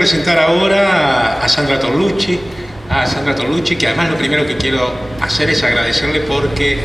presentar ahora a Sandra Torlucci, a Sandra Torlucci, que además lo primero que quiero hacer es agradecerle porque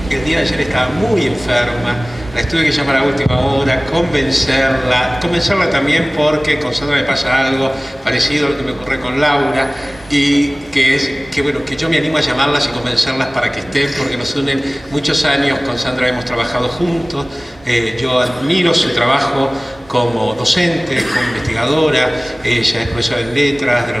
el día de ayer estaba muy enferma, la tuve que llamar a última hora, convencerla, convencerla también porque con Sandra me pasa algo parecido a lo que me ocurre con Laura y que es que bueno que yo me animo a llamarlas y convencerlas para que estén porque nos unen muchos años. Con Sandra hemos trabajado juntos eh, yo admiro su trabajo como docente, como investigadora, ella es profesora en letras de la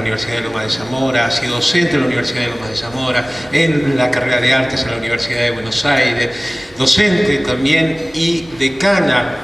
Universidad de Loma de Zamora, ha sido docente en la Universidad de Loma de Zamora, en la carrera de artes en la Universidad de Buenos Aires, docente también y decana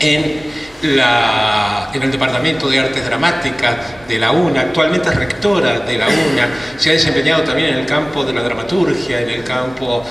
en en el Departamento de Artes Dramáticas de la UNA, actualmente es rectora de la UNA, se ha desempeñado también en el campo de la dramaturgia, en el campo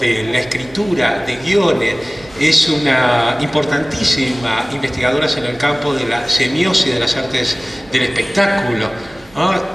de la escritura, de guiones, es una importantísima investigadora en el campo de la semiosis de las artes del espectáculo.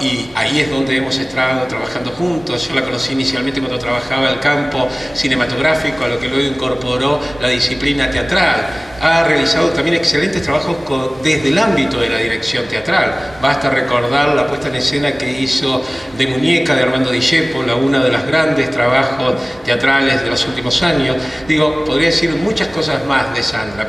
y ahí es donde hemos estado trabajando juntos. Yo la conocí inicialmente cuando trabajaba el campo cinematográfico, a lo que luego incorporó la disciplina teatral ha realizado también excelentes trabajos desde el ámbito de la dirección teatral. Basta recordar la puesta en escena que hizo de Muñeca de Armando Di la una de los grandes trabajos teatrales de los últimos años. Digo, podría decir muchas cosas más de Sandra,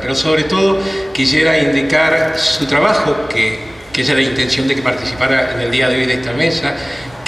pero sobre todo quisiera indicar su trabajo, que, que la intención de que participara en el día de hoy de esta mesa,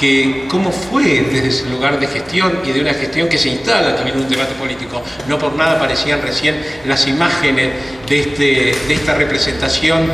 que cómo fue desde ese lugar de gestión y de una gestión que se instala también en un debate político. No por nada aparecían recién las imágenes de, este, de esta representación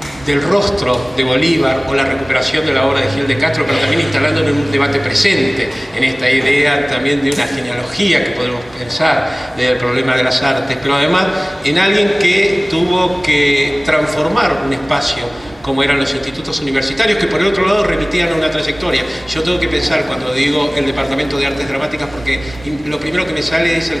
del rostro de Bolívar o la recuperación de la obra de Gil de Castro, pero también instalándolo en un debate presente, en esta idea también de una genealogía que podemos pensar del problema de las artes, pero además en alguien que tuvo que transformar un espacio como eran los institutos universitarios, que por el otro lado remitían a una trayectoria. Yo tengo que pensar cuando digo el Departamento de Artes Dramáticas, porque lo primero que me sale es el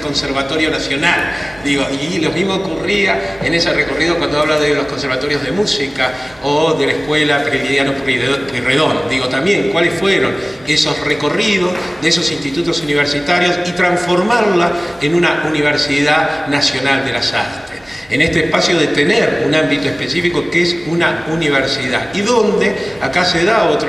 Conservatorio Nacional. Digo, y lo mismo ocurría en ese recorrido cuando habla de los conservatorios de música o de la Escuela Prelidiano Pueyrredón. Digo también cuáles fueron esos recorridos de esos institutos universitarios y transformarla en una Universidad Nacional de las Artes en este espacio de tener un ámbito específico que es una universidad y donde acá se da otro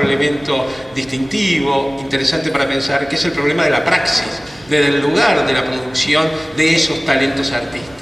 elemento distintivo, interesante para pensar, que es el problema de la praxis, desde el lugar de la producción de esos talentos artísticos.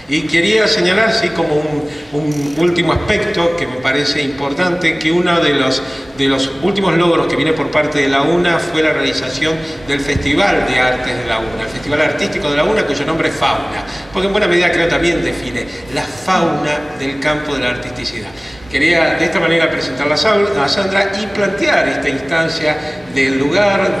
Y quería señalar, sí, como un, último aspecto que me parece importante, que uno de los, de los últimos logros que viene por parte de la UNA fue la realización del Festival de Artes de la UNA, el Festival Artístico de la UNA, cuyo nombre es Fauna, porque en buena medida creo también define la fauna del campo de la artisticidad. Quería de esta manera presentarla a Sandra y plantear esta instancia del lugar,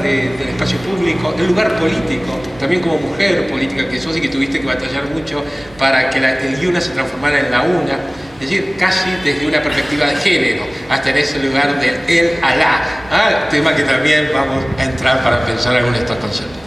del espacio público, el lugar político, también como mujer política que sos y que tuviste que batallar mucho para que el Yuna se transformara en la una, es decir, casi desde una perspectiva de género, hasta en ese lugar del él a la, ¿ah? tema que también vamos a entrar para pensar algunos de estos conceptos.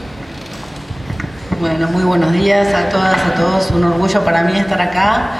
Bueno, muy buenos días a todas, a todos. Un orgullo para mí estar acá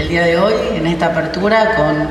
el día de hoy en esta apertura con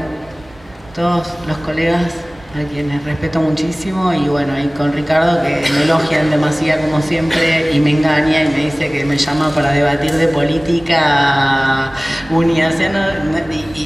todos los colegas a quienes respeto muchísimo y bueno, y con Ricardo que me elogian demasiado como siempre y me engaña y me dice que me llama para debatir de política universidad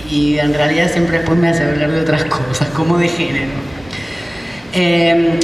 y, en realidad siempre después me hace hablar de otras cosas, como de género. Eh,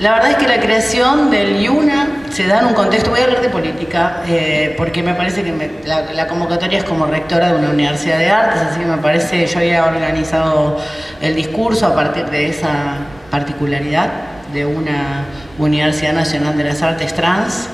la verdad es que la creación del IUNA se da en un contexto, voy a hablar de política, eh, porque me parece que la, convocatoria es como rectora de una universidad de artes, así que me parece, yo había organizado el discurso a partir de esa particularidad de una Universidad Nacional de las Artes Trans,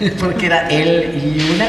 porque era él y una,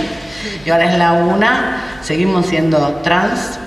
y ahora es la una, seguimos siendo trans,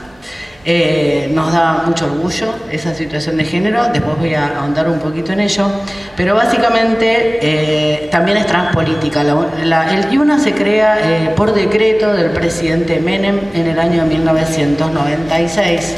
eh, nos da mucho orgullo esa situación de género, después voy a ahondar un poquito en ello, pero básicamente eh, también es transpolítica. el IUNA se crea eh, por decreto del presidente Menem en el año 1996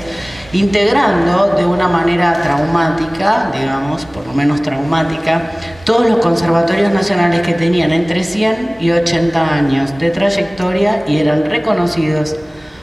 integrando de una manera traumática, digamos, por lo menos traumática, todos los conservatorios nacionales que tenían entre 100 y 80 años de trayectoria y eran reconocidos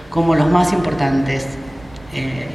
como los más importantes eh,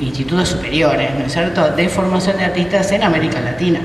institutos superiores, ¿no es cierto?, de formación de artistas en América Latina.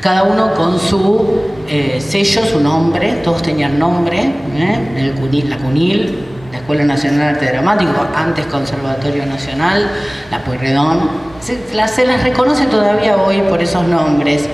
Cada uno con su eh, sello, su nombre, todos tenían nombre, ¿eh? el la CUNIL, la Escuela Nacional de Arte Dramático, antes Conservatorio Nacional, la Pueyrredón, se, se las reconoce todavía hoy por esos nombres.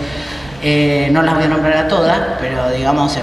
No las voy a nombrar a todas, pero digamos,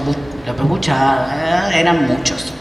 escucha eh, eran muchos.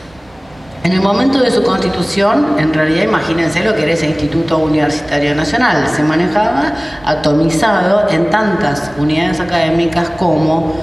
En el momento de su constitución, en realidad imagínense lo que era ese Instituto Universitario Nacional, se manejaba atomizado en tantas unidades académicas como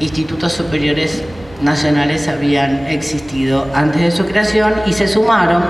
institutos superiores nacionales habían existido antes de su creación y se sumaron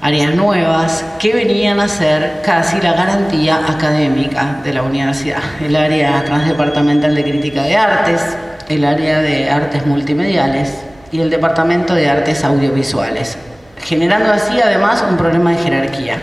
áreas nuevas que venían a ser casi la garantía académica de la universidad. El área transdepartamental de crítica de artes, el área de artes multimediales y el departamento de artes audiovisuales, generando así además un problema de jerarquía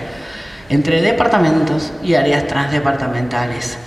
entre departamentos y áreas transdepartamentales.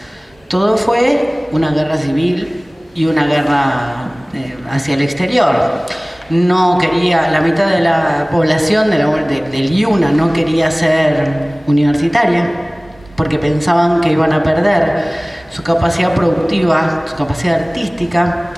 Todo fue una guerra civil y una guerra eh, hacia el exterior no quería, la mitad de la población de la, del IUNA no quería ser universitaria porque pensaban que iban a perder su capacidad productiva, su capacidad artística.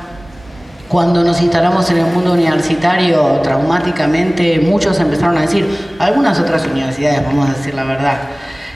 Cuando nos instalamos en el mundo universitario traumáticamente, muchos empezaron a decir, algunas otras universidades, vamos a decir la verdad,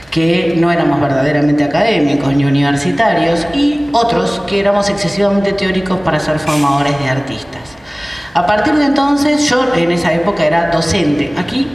que no éramos verdaderamente académicos ni universitarios, y otros que éramos excesivamente teóricos para ser formadores de artistas. A partir de entonces, yo en esa época era docente. Aquí,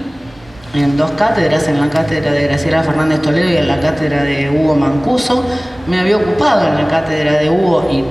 en dos cátedras, en la cátedra de Graciela Fernández Toledo y en la cátedra de Hugo Mancuso. Me había ocupado en la cátedra de Hugo y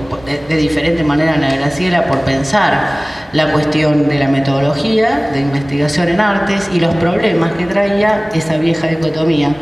de, diferente manera en la Graciela por pensar la cuestión de la metodología de investigación en artes y los problemas que traía esa vieja dicotomía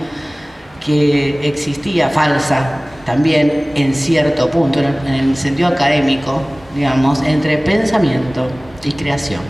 que existía falsa también en cierto punto, en el sentido académico, digamos, entre pensamiento y creación.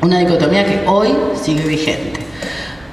Una dicotomía que hoy sigue vigente.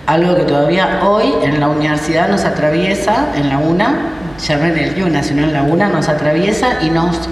Algo que todavía hoy en la universidad nos atraviesa, en la UNA, ya no en el IUNA, sino en la UNA, nos atraviesa y nos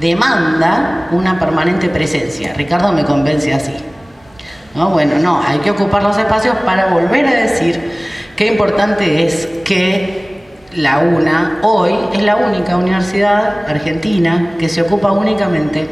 demanda una permanente presencia. Ricardo me convence así. ¿No? Bueno, no, hay que ocupar los espacios para volver a decir qué importante es que la UNA hoy es la única universidad argentina que se ocupa únicamente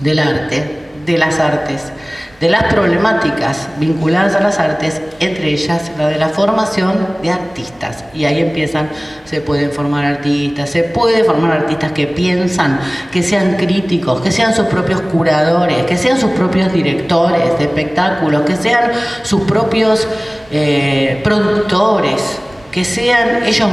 del arte, de las artes, de las problemáticas vinculadas a las artes, entre ellas la de la formación de artistas. Y ahí empiezan, se pueden formar artistas, se puede formar artistas que piensan, que sean críticos, que sean sus propios curadores, que sean sus propios directores de espectáculos, que sean sus propios eh, productores, que sean ellos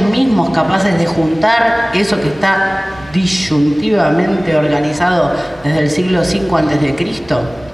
mismos capaces de juntar eso que está disyuntivamente organizado desde el siglo V antes de Cristo.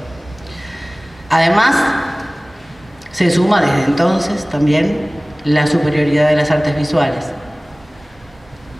Además, se suma desde entonces también la superioridad de las artes visuales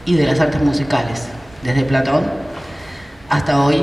y de las artes musicales. Desde Platón hasta hoy,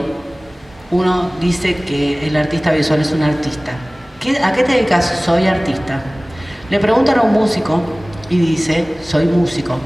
uno dice que el artista visual es un artista. ¿A qué te dedicas? Soy artista. Le preguntan a un músico y dice, soy músico.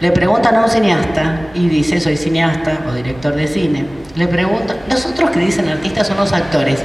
Le preguntan a un cineasta y dice, soy cineasta o director de cine. Le preguntan, los otros que dicen artistas son los actores,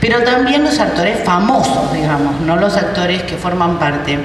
pero también los actores famosos, digamos, no los actores que forman parte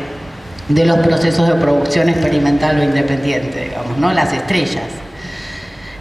de los procesos de producción experimental o independiente, digamos, ¿no? Las estrellas.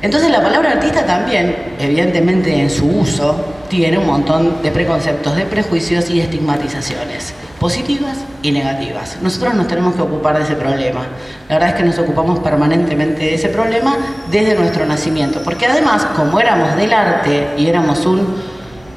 Entonces la palabra artista también, evidentemente en su uso, tiene un montón de preconceptos, de prejuicios y estigmatizaciones positivas y negativas. Nosotros nos tenemos que ocupar de ese problema. La verdad es que nos ocupamos permanentemente de ese problema desde nuestro nacimiento, porque además, como éramos del arte y éramos un...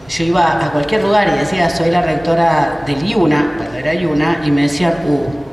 Yo iba a cualquier lugar y decía, soy la rectora del IUNA, cuando era IUNA, y me decían, uh,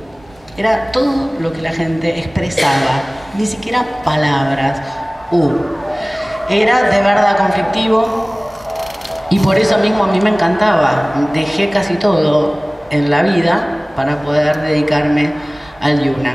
era todo lo que la gente expresaba, ni siquiera palabras, uh. Era de verdad conflictivo y por eso mismo a mí me encantaba. Dejé casi todo en la vida para poder dedicarme al Yuna.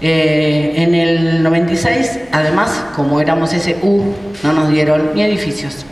Eh, en el 96, además, como éramos ese U, no nos dieron ni edificios,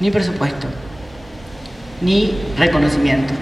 ni presupuesto, ni reconocimiento.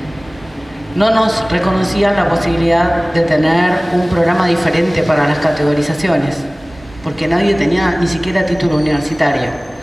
No nos reconocían la posibilidad de tener un programa diferente para las categorizaciones, porque nadie tenía ni siquiera título universitario.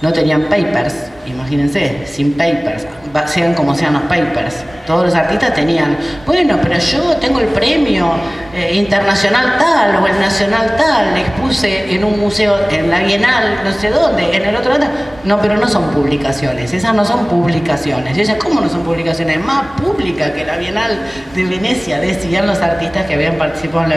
No tenían papers, imagínense, sin papers, sean como sean los papers. Todos los artistas tenían, bueno, pero yo tengo el premio eh, internacional tal o el nacional tal, le expuse en un museo, en la Bienal, no sé dónde, en el otro lado. No, pero no son publicaciones, esas no son publicaciones. Y ella, ¿cómo no son publicaciones? Más pública que la Bienal de Venecia, decían los artistas que habían participado en la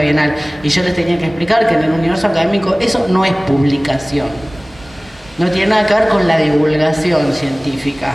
Bienal. Y yo les tenía que explicar que en el universo académico eso no es publicación. No tiene nada que ver con la divulgación científica.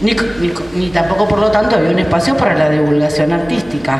Ni, tampoco, por lo tanto, había un espacio para la divulgación artística.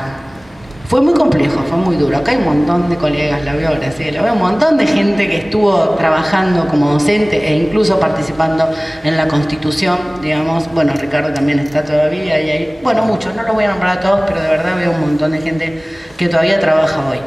Fue muy complejo, fue muy duro. Acá hay un montón de colegas, la veo ahora, sí, veo un montón de gente que estuvo trabajando como docente e incluso participando en la constitución, digamos. Bueno, Ricardo también está todavía y hay, bueno, muchos, no lo voy a nombrar a todos, pero de verdad veo un montón de gente que todavía trabaja hoy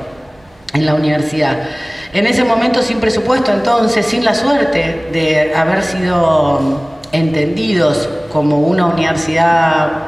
en la universidad. En ese momento sin presupuesto, entonces, sin la suerte de haber sido entendidos como una universidad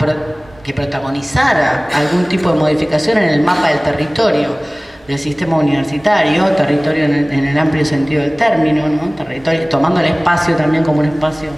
que protagonizara algún tipo de modificación en el mapa del territorio del sistema universitario, territorio en el, amplio sentido del término, territorio, tomando el espacio también como un espacio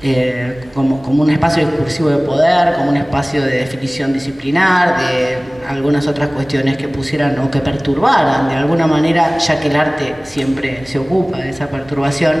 eh, como, como, un espacio discursivo de poder, como un espacio de definición disciplinar, de algunas otras cuestiones que pusieran o que perturbaran de alguna manera, ya que el arte siempre se ocupa de esa perturbación,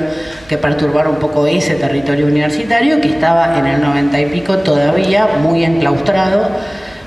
que perturbara un poco ese territorio universitario que estaba en el noventa y pico todavía muy enclaustrado,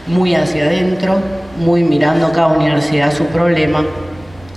muy hacia adentro, muy mirando cada universidad su problema,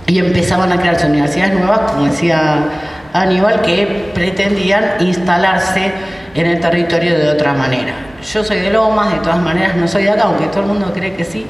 y empezaban a crearse universidades nuevas, como decía Aníbal que pretendían instalarse en el territorio de otra manera. Yo soy de Lomas, de todas maneras no soy de acá, aunque todo el mundo cree que sí.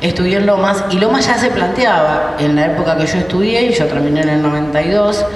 Estudié en Lomas y Lomas ya se planteaba en la época que yo estudié, y yo terminé en el 92,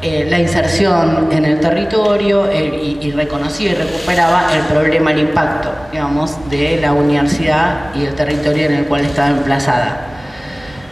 eh, la inserción en el territorio eh, y, y, reconocía y recuperaba el problema, el impacto, digamos, de la universidad y el territorio en el cual estaba emplazada.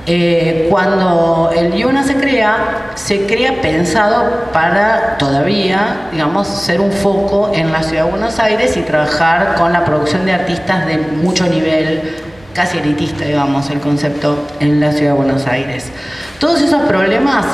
Eh, cuando el IUNA se crea, se crea pensado para todavía, digamos, ser un foco en la ciudad de Buenos Aires y trabajar con la producción de artistas de mucho nivel, casi elitista, digamos, el concepto en la ciudad de Buenos Aires. Todos esos problemas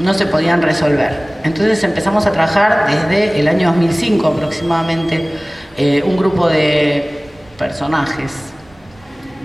no se podían resolver. Entonces empezamos a trabajar desde el año 2005 aproximadamente, eh, un grupo de personajes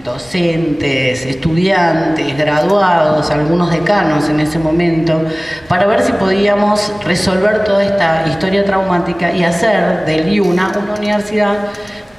docentes, estudiantes, graduados, algunos decanos en ese momento, para ver si podíamos resolver toda esta historia traumática y hacer del IUNA una universidad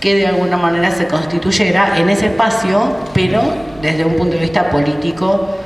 que de alguna manera se constituyera en ese espacio, pero desde un punto de vista político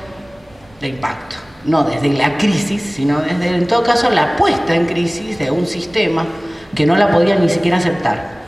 de impacto. No desde la crisis, sino desde, en todo caso, la puesta en crisis de un sistema que no la podía ni siquiera aceptar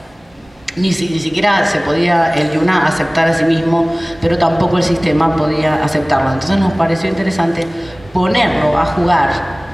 ni, ni siquiera se podía el Yuna aceptar a sí mismo, pero tampoco el sistema podía aceptarlo. Entonces nos pareció interesante ponerlo a jugar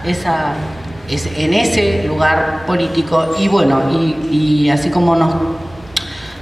esa, en ese lugar político y bueno, y, así como nos,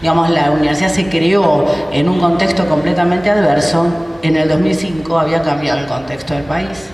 digamos, la universidad se creó en un contexto completamente adverso, en el 2005 había cambiado el contexto del país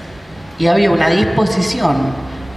y había una disposición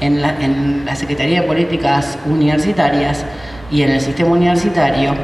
en la, en la Secretaría de Políticas Universitarias y en el sistema universitario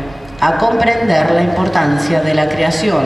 a comprender la importancia de la creación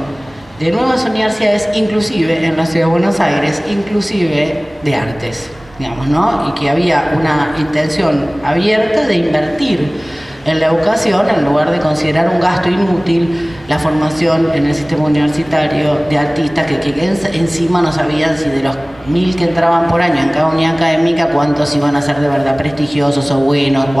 de nuevas universidades, inclusive en la ciudad de Buenos Aires, inclusive de artes, digamos, ¿no? Y que había una intención abierta de invertir en la educación en lugar de considerar un gasto inútil la formación en el sistema universitario de artistas que, que encima no sabían si de los mil que entraban por año en cada unidad académica cuántos iban a ser de verdad prestigiosos o buenos, o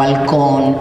halcón,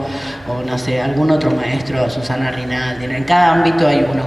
no sé, algún otro maestro, Susana Rinaldi, en cada ámbito hay uno.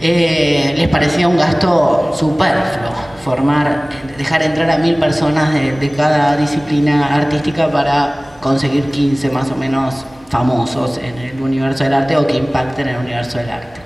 Eh, les parecía un gasto superfluo formar, dejar entrar a mil personas de, cada disciplina artística para conseguir 15 más o menos famosos en el universo del arte o que impacten en el universo del arte.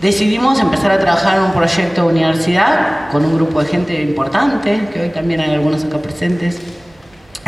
Decidimos empezar a trabajar un proyecto de universidad con un grupo de gente importante, que hoy también hay algunos acá presentes,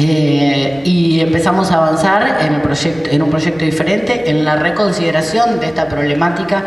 eh, y empezamos a avanzar en, el proyecto, en un proyecto diferente, en la reconsideración de esta problemática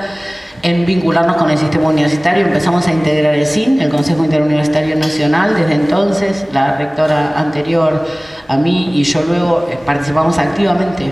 en vincularnos con el sistema universitario. Empezamos a integrar el CIN, el Consejo Interuniversitario Nacional, desde entonces, la rectora anterior a mí y yo luego eh, participamos activamente,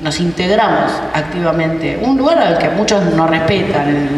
nos integramos activamente. Un lugar al que muchos no respetan,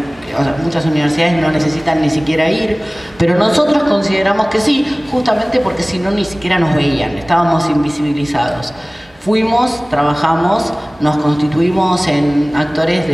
muchas universidades no necesitan ni siquiera ir, pero nosotros consideramos que sí, justamente porque si no ni siquiera nos veían, estábamos invisibilizados. Fuimos, trabajamos, nos constituimos en actores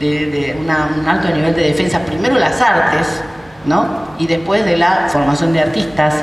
de, un alto nivel de defensa, primero las artes, ¿no? Y después de la formación de artistas.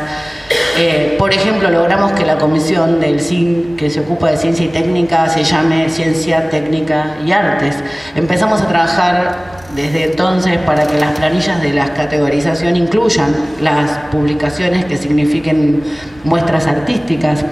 Eh, por ejemplo, logramos que la comisión del CIN que se ocupa de ciencia y técnica se llame Ciencia, Técnica y Artes. Empezamos a trabajar desde entonces para que las planillas de la categorización incluyan las publicaciones que signifiquen muestras artísticas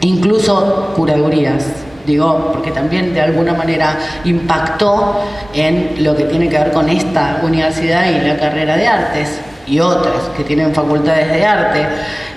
incluso curadurías. Digo, porque también de alguna manera impactó en lo que tiene que ver con esta universidad y la carrera de artes y otras que tienen facultades de arte.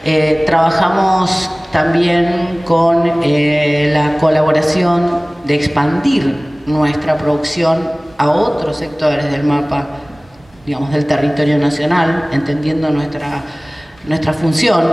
Eh, trabajamos también con eh, la colaboración de expandir nuestra producción a otros sectores del mapa, digamos, del territorio nacional, entendiendo nuestra, nuestra función.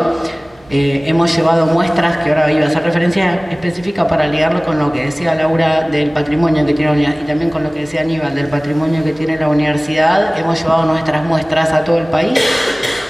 Eh, hemos llevado muestras, que ahora iba a hacer referencia específica para ligarlo con lo que decía Laura del patrimonio que tiene la universidad y también con lo que decía Aníbal del patrimonio que tiene la universidad. Hemos llevado nuestras muestras a todo el país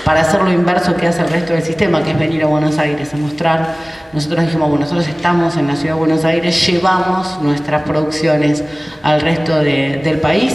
para hacer lo inverso que hace el resto del sistema, que es venir a Buenos Aires a mostrar. Nosotros dijimos, bueno, nosotros estamos en la ciudad de Buenos Aires, llevamos nuestras producciones al resto del país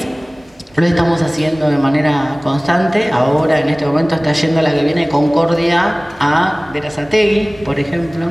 lo estamos haciendo de manera constante. Ahora, en este momento, está yendo la que viene Concordia a Verazategui, por ejemplo.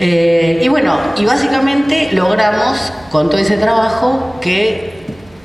Eh, y bueno, y básicamente logramos con todo ese trabajo que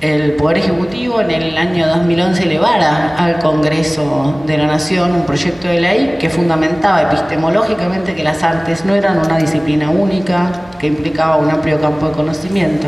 el Poder Ejecutivo en el año 2011 elevara al Congreso de la Nación un proyecto de ley que fundamentaba epistemológicamente que las artes no eran una disciplina única, que implicaba un amplio campo de conocimiento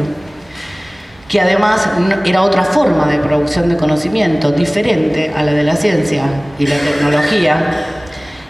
que además era otra forma de producción de conocimiento diferente a la de la ciencia y la tecnología,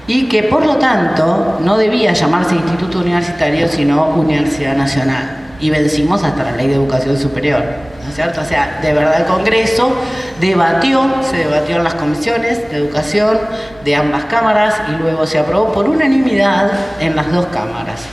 y que por lo tanto no debía llamarse instituto universitario, sino Universidad Nacional. Y vencimos hasta la ley de educación superior, ¿no es cierto? O sea, de verdad el Congreso debatió, se debatió en las comisiones de educación de ambas cámaras y luego se aprobó por unanimidad en las dos cámaras.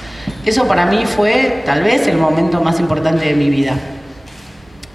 Eso para mí fue tal vez el momento más importante de mi vida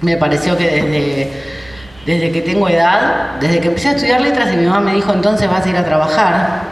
me pareció que desde, desde que tengo edad, desde que empecé a estudiar letras y mi mamá me dijo entonces vas a ir a trabajar,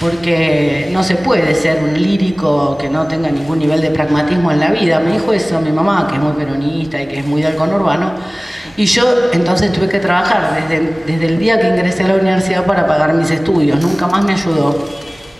porque no se puede ser un lírico que no tenga ningún nivel de pragmatismo en la vida. Me dijo eso mi mamá, que es muy peronista y que es muy del conurbano. Y yo entonces tuve que trabajar desde, el día que ingresé a la universidad para pagar mis estudios. Nunca más me ayudó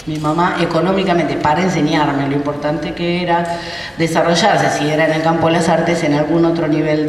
mi mamá económicamente para enseñarme lo importante que era desarrollarse, si era en el campo de las artes, en algún otro nivel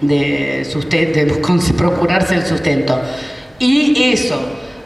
de sustento, de procurarse el sustento. Y eso,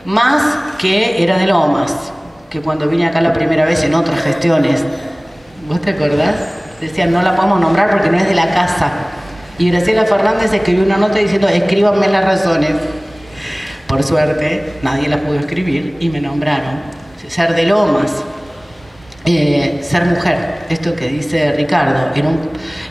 más que era de Lomas, que cuando vine acá la primera vez en otras gestiones, ¿vos te acordás? Decían, no la podemos nombrar porque no es de la casa. Y Graciela Fernández escribió una nota diciendo, escríbanme las razones. Por suerte, nadie las pudo escribir y me nombraron ser de lomas, eh, ser mujer, esto que dice Ricardo, en un,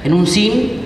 en un SIM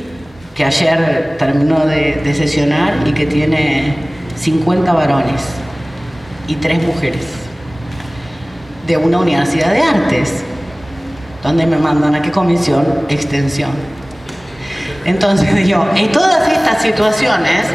que ayer terminó de, sesionar y que tiene 50 varones y 3 mujeres, de una universidad de artes, donde me mandan a qué comisión, extensión. Entonces digo, en todas estas situaciones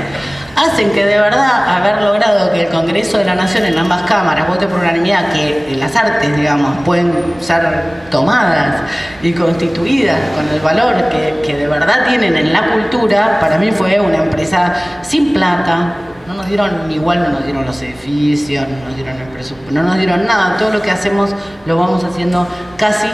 hacen que de verdad haber logrado que el Congreso de la Nación en ambas cámaras vote por unanimidad que las artes, digamos, pueden ser tomadas y constituidas con el valor que, que de verdad tienen en la cultura, para mí fue una empresa sin plata, no nos dieron, igual no nos dieron los edificios, no nos dieron el presupuesto, no nos dieron nada, todo lo que hacemos lo vamos haciendo casi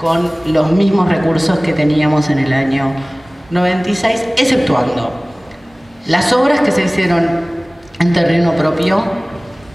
con los mismos recursos que teníamos en el año 96, exceptuando las obras que se hicieron en terreno propio,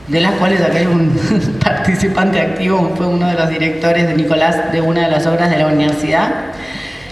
de las cuales acá un participante activo, fue uno de los directores de Nicolás de una de las obras de la universidad,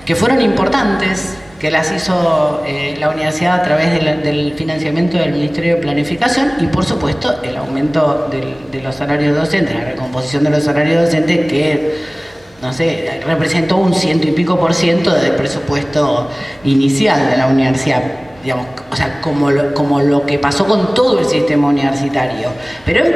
que fueron importantes, que las hizo eh, la universidad a través del financiamiento del Ministerio de Planificación y por supuesto el aumento de los salarios docentes, la recomposición de los salarios docentes que no sé, representó un ciento y pico por ciento del presupuesto inicial de la universidad digamos, o sea, como lo, como lo que pasó con todo el sistema universitario. Pero en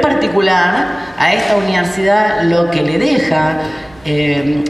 particular a esta universidad lo que le deja, eh,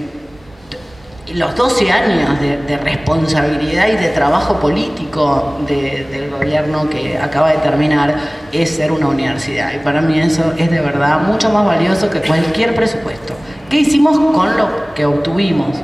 los 12 años de, responsabilidad y de trabajo político del gobierno que acaba de terminar es ser una universidad. Y para mí eso es de verdad mucho más valioso que cualquier presupuesto. ¿Qué hicimos con lo que obtuvimos?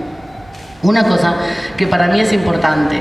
Una cosa que para mí es importante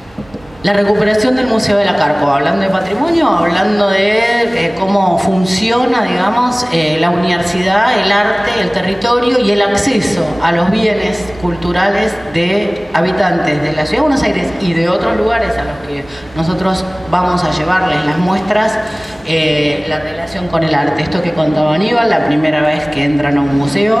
la recuperación del Museo de la Carco, hablando de patrimonio, hablando de eh, cómo funciona, digamos, eh, la universidad, el arte, el territorio y el acceso a los bienes culturales de habitantes de la Ciudad de Buenos Aires y de otros lugares a los que nosotros vamos a llevarles las muestras, eh, la relación con el arte. Esto que contaba Aníbal, la primera vez que entran a un museo.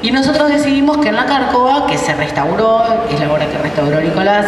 Y nosotros decidimos que en la Cárcova, que se restauró, es la obra que restauró Nicolás,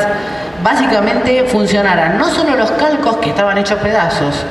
básicamente funcionaran no solo los calcos que estaban hechos pedazos,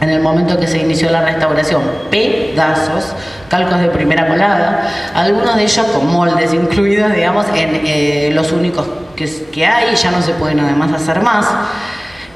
en el momento que se inició la restauración, pedazos, calcos de primera colada, algunos de ellos con moldes incluidos, digamos, en eh, los únicos que, que hay, ya no se pueden además hacer más.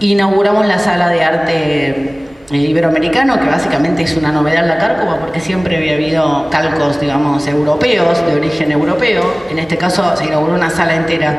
Inauguramos la sala de arte eh, iberoamericano, que básicamente es una novedad en la Cárcova, porque siempre había habido calcos, digamos, europeos, de origen europeo. En este caso se inauguró una sala entera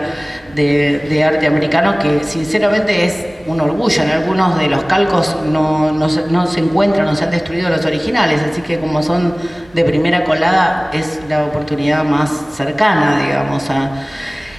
de, arte americano que sinceramente es un orgullo. En algunos de los calcos no, no, no, se encuentran, no se han destruido los originales, así que como son de primera colada es la oportunidad más cercana, digamos, a...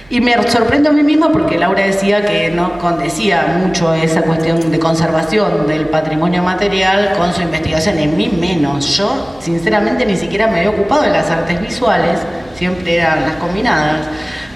Y me sorprendo a mí misma porque Laura decía que no condecía mucho esa cuestión de conservación del patrimonio material con su investigación, en mí menos. Yo, sinceramente, ni siquiera me había ocupado de las artes visuales, siempre eran las combinadas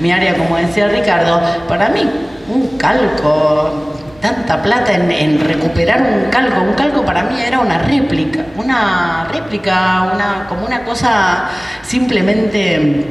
mi área, como decía Ricardo, para mí un calco, tanta plata en, recuperar un calco, un calco para mí era una réplica, una réplica, una, como una cosa simplemente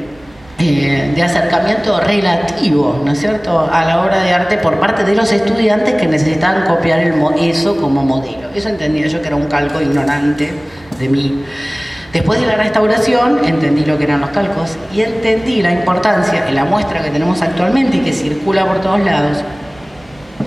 eh, de acercamiento relativo, ¿no es cierto?, a la obra de arte por parte de los estudiantes que necesitaban copiar eso como modelo. Eso entendía yo que era un calco ignorante de mí. Después de la restauración entendí lo que eran los calcos y entendí la importancia de la muestra que tenemos actualmente y que circula por todos lados.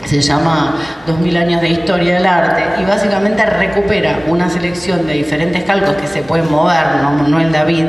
Se llama 2000 años de historia del arte y básicamente recupera una selección de diferentes calcos que se pueden mover, no, no el David,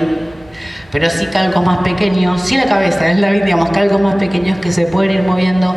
pero sí calcos más pequeños, sí la cabeza, es David, digamos, calcos más pequeños que se pueden ir moviendo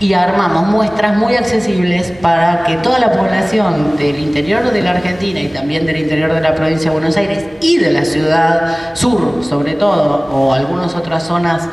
y armamos muestras muy accesibles para que toda la población del interior de la Argentina y también del interior de la provincia de Buenos Aires y de la ciudad sur, sobre todo, o algunas otras zonas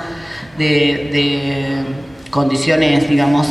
de, condiciones, digamos,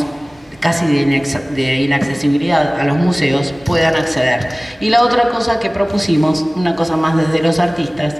casi de, inaccesibilidad a los museos puedan acceder. Y la otra cosa que propusimos, una cosa más desde los artistas,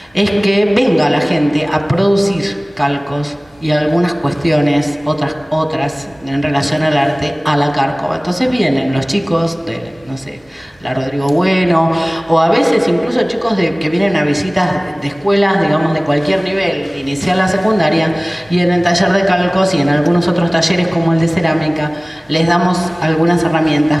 es que venga la gente a producir calcos y algunas cuestiones, otras, otras en relación al arte, a la Cárcova. Entonces vienen los chicos de, no sé, la Rodrigo Bueno, o a veces incluso chicos de, que vienen a visitas de escuelas, digamos, de cualquier nivel, inicial a secundaria, y en el taller de calcos y en algunos otros talleres como el de cerámica, les damos algunas herramientas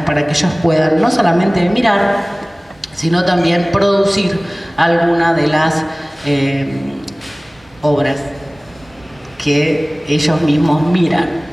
para que ellos puedan no solamente mirar, sino también producir alguna de las eh, obras que ellos mismos miran.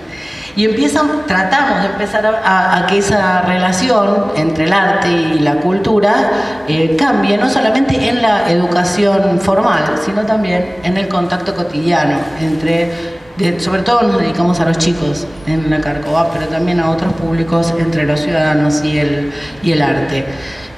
Y empiezan, tratamos de empezar a, que esa relación entre el arte y la cultura eh, cambie, no solamente en la educación formal, sino también en el contacto cotidiano entre sobre todo nos dedicamos a los chicos en la Carcoa, pero también a otros públicos entre los ciudadanos y el, y el arte.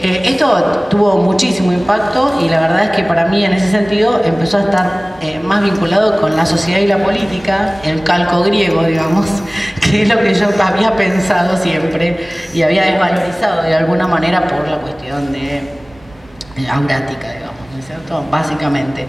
Eh, esto tuvo muchísimo impacto y la verdad es que para mí en ese sentido empezó a estar eh, más vinculado con la sociedad y la política, el calco griego, digamos, que es lo que yo había pensado siempre y había desvalorizado de alguna manera por la cuestión de eh, aurática, digamos, ¿no es cierto? Básicamente.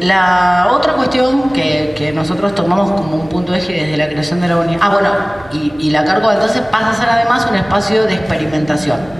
la otra cuestión que, nosotros tomamos como un punto eje desde la creación de la unidad, ah bueno, y, y la cargo entonces pasa a ser además un espacio de experimentación.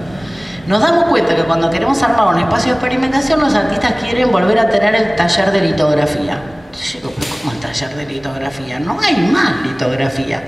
Nos damos cuenta que cuando queremos armar un espacio de experimentación, los artistas quieren volver a tener el taller de litografía. Entonces digo, ¿cómo el taller de litografía? No hay más litografía.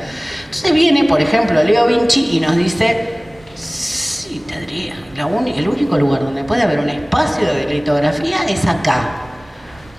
Entonces viene, por ejemplo, Leo Vinci y nos dice, sí, tendría, el único lugar donde puede haber un espacio de litografía es acá.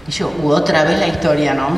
Y yo, otra vez la historia, ¿no?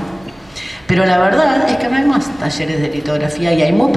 Pero la verdad es que no hay más talleres de litografía y hay muy,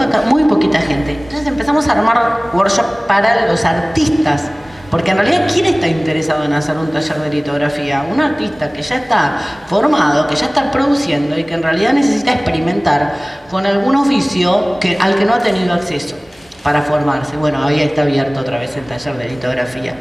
poquita gente. Entonces empezamos a armar workshops para los artistas Porque en realidad, ¿quién está interesado en hacer un taller de litografía? Un artista que ya está formado, que ya está produciendo y que en realidad necesita experimentar con algún oficio que, al que no ha tenido acceso para formarse. Bueno, ahí está abierto otra vez el taller de litografía.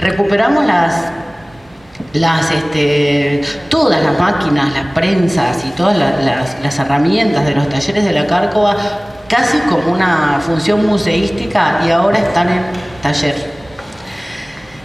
Recuperamos las las, este, todas las máquinas, las prensas y todas las, las, herramientas de los talleres de la Cárcova casi como una función museística y ahora están en taller.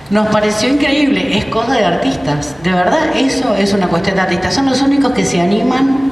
Nos pareció increíble, es cosa de artistas, de verdad eso es una cuestión de artistas, son los únicos que se animan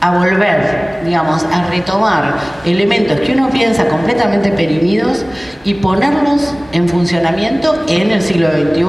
a volver, digamos, a retomar elementos que uno piensa completamente perimidos y ponerlos en funcionamiento en el siglo XXI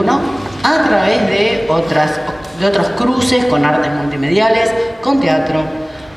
a través de, otras, de otros cruces con artes multimediales, con teatro,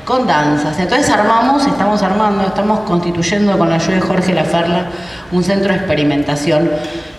con danzas. Entonces armamos, estamos armando, estamos constituyendo con la ayuda de Jorge Laferla un centro de experimentación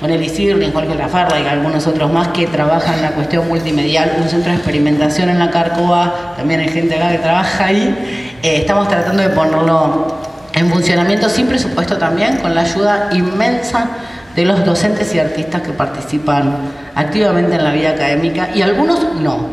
con el ICIRNI, Jorge Laferla y algunos otros más que trabajan en la cuestión multimedial, un centro de experimentación en la Cárcova, también hay gente acá que trabaja ahí. Eh, estamos tratando de ponerlo en funcionamiento sin presupuesto también, con la ayuda inmensa de los docentes y artistas que participan activamente en la vida académica y algunos no,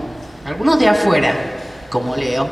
algunos de afuera, como Leo,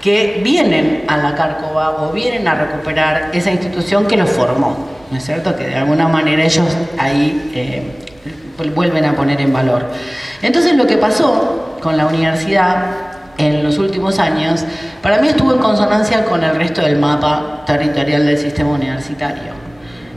que vienen a la Cárcova o vienen a recuperar esa institución que los formó, ¿no es cierto? Que de alguna manera ellos ahí eh, vuelven a poner en valor. Entonces lo que pasó con la universidad en los últimos años, para mí estuvo en consonancia con el resto del mapa territorial del sistema universitario.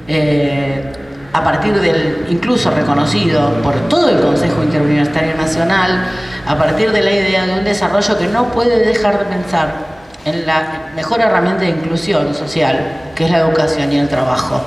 Eh, a partir del, incluso reconocido por todo el Consejo Interuniversitario Nacional, a partir de la idea de un desarrollo que no puede dejar de pensar en la mejor herramienta de inclusión social, que es la educación y el trabajo.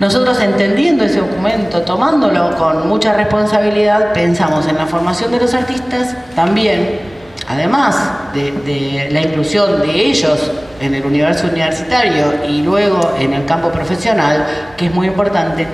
Nosotros entendiendo ese documento, tomándolo con mucha responsabilidad, pensamos en la formación de los artistas, también además de, la inclusión de ellos en el universo universitario y luego en el campo profesional, que es muy importante,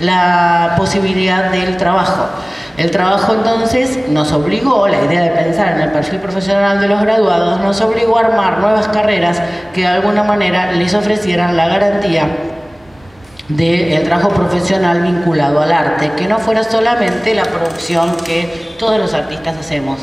la posibilidad del trabajo. El trabajo entonces nos obligó, la idea de pensar en el perfil profesional de los graduados, nos obligó a armar nuevas carreras que de alguna manera les ofrecieran la garantía del trabajo profesional vinculado al arte, que no fuera solamente la producción que todos los artistas hacemos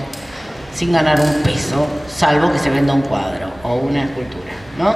sin ganar un peso, salvo que se venda un cuadro o una escultura. ¿no?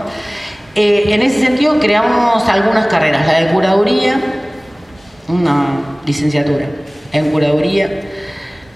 Eh, en ese sentido creamos algunas carreras, la de curaduría, una licenciatura en curaduría,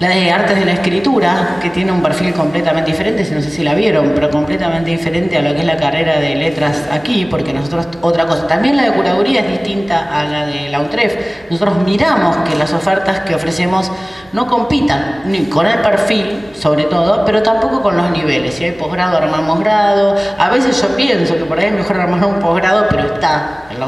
la de Artes de la Escritura, que tiene un perfil completamente diferente, no sé si la vieron, pero completamente diferente a lo que es la carrera de letras aquí, porque nosotros, otra cosa, también la de curaduría es distinta a la de la UTREF. Nosotros miramos que las ofertas que ofrecemos no compitan ni con el perfil, sobre todo, pero tampoco con los niveles. Si hay posgrado, armamos grado. A veces yo pienso que por ahí es mejor armar un posgrado, pero está en la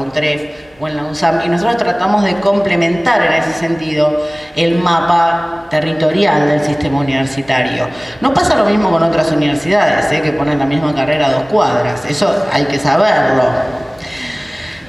UTREF o en la UNSAM. Y nosotros tratamos de complementar en ese sentido el mapa territorial del sistema universitario. No pasa lo mismo con otras universidades, ¿eh? que ponen la misma carrera a dos cuadras. Eso hay que saberlo.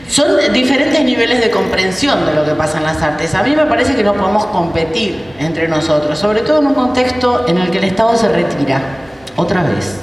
Son diferentes niveles de comprensión de lo que pasa en las artes. A mí me parece que no podemos competir entre nosotros, sobre todo en un contexto en el que el Estado se retira, otra vez.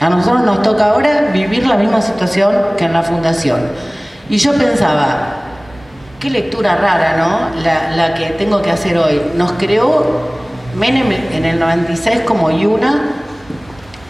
A nosotros nos toca ahora vivir la misma situación que en la fundación. Y yo pensaba, qué lectura rara, ¿no? La, que tengo que hacer hoy. Nos creó Menem en el 96 como Yuna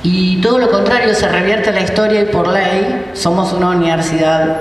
y todo lo contrario, se revierte la historia y por ley somos una universidad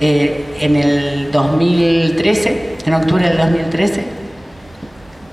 eh, en el 2013, en octubre del 2013,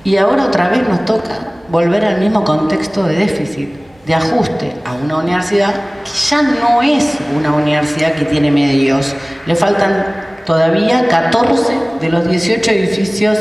y ahora otra vez nos toca volver al mismo contexto de déficit de ajuste a una universidad que ya no es una universidad que tiene medios. Le faltan todavía 14 de los 18 edificios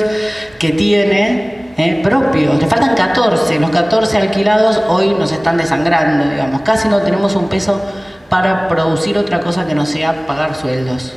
que tiene eh, propios. Le faltan 14. Los 14 alquilados hoy nos están desangrando, digamos. Casi no tenemos un peso para producir otra cosa que no sea pagar sueldos.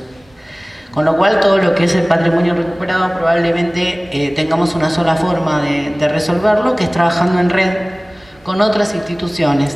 Con lo cual todo lo que es el patrimonio recuperado probablemente eh, tengamos una sola forma de, de resolverlo, que es trabajando en red con otras instituciones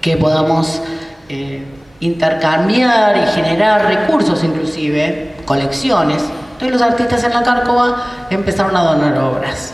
que podamos eh, intercambiar y generar recursos inclusive, colecciones. Entonces los artistas en la Cárcova empezaron a donar obras.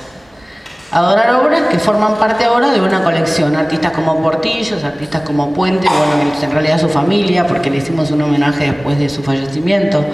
A donar obras que forman parte ahora de una colección. Artistas como Portillos, artistas como Puente, bueno, en realidad su familia, porque le hicimos un homenaje después de su fallecimiento.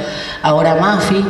Ahora Mafi,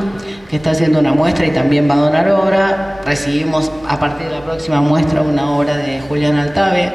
que está haciendo una muestra y también va a donar obra. Recibimos a partir de la próxima muestra una obra de Julián Altave.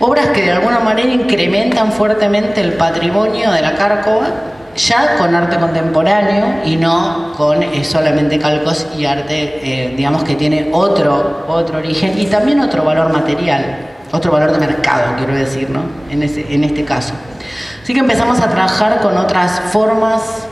Obras que de alguna manera incrementan fuertemente el patrimonio de la Cárcova ya con arte contemporáneo y no con eh, solamente calcos y arte, eh, digamos que tiene otro, otro origen y también otro valor material, otro valor de mercado, quiero decir, ¿no? En, en este caso. Así que empezamos a trabajar con otras formas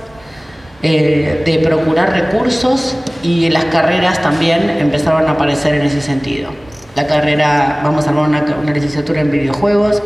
eh, de procurar recursos y las carreras también empezaron a aparecer en ese sentido. La carrera, vamos a armar una, una licenciatura en videojuegos,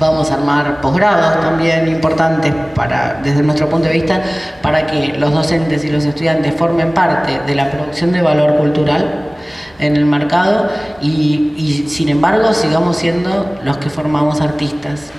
Vamos a armar posgrados también importantes para, desde nuestro punto de vista para que los docentes y los estudiantes formen parte de la producción de valor cultural en el mercado y, y sin embargo sigamos siendo los que formamos artistas,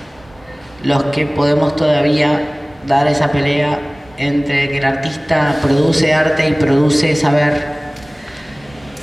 los que podemos todavía dar esa pelea entre que el artista produce arte y produce saber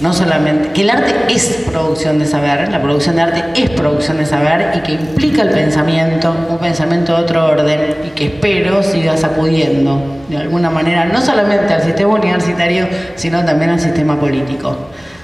no solamente, que el arte es producción de saber, la producción de arte es producción de saber y que implica el pensamiento, un pensamiento de otro orden y que espero siga sacudiendo de alguna manera, no solamente al sistema universitario, sino también al sistema político.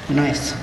Bueno, eso.